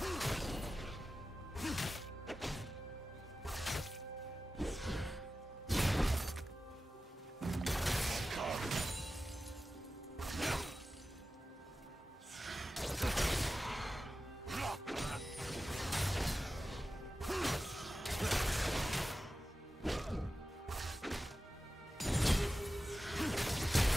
Hmph!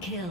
Kill.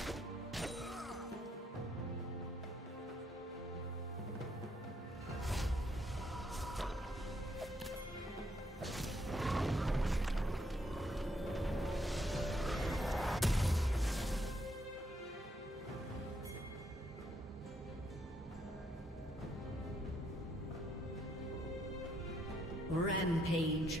Rampage.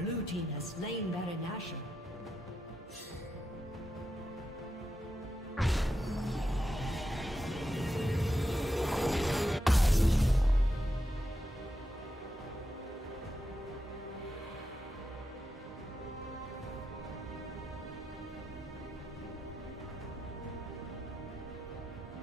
Blue team has slain Baron Nashor.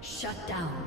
Shut down.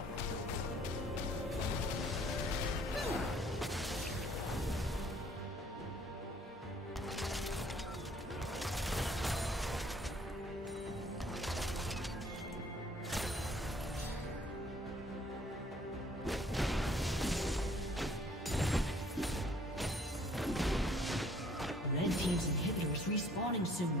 Respawning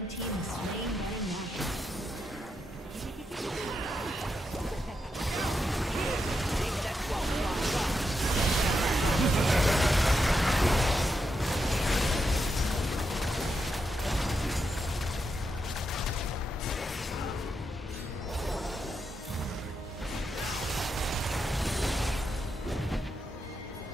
Red team is slain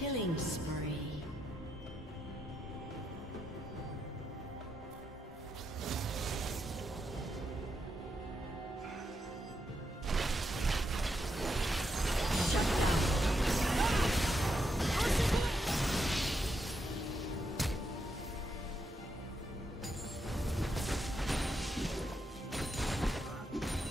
Killing spree.